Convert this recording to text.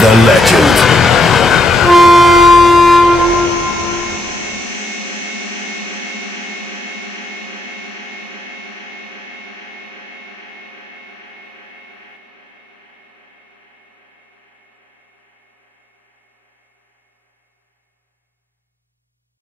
the legend.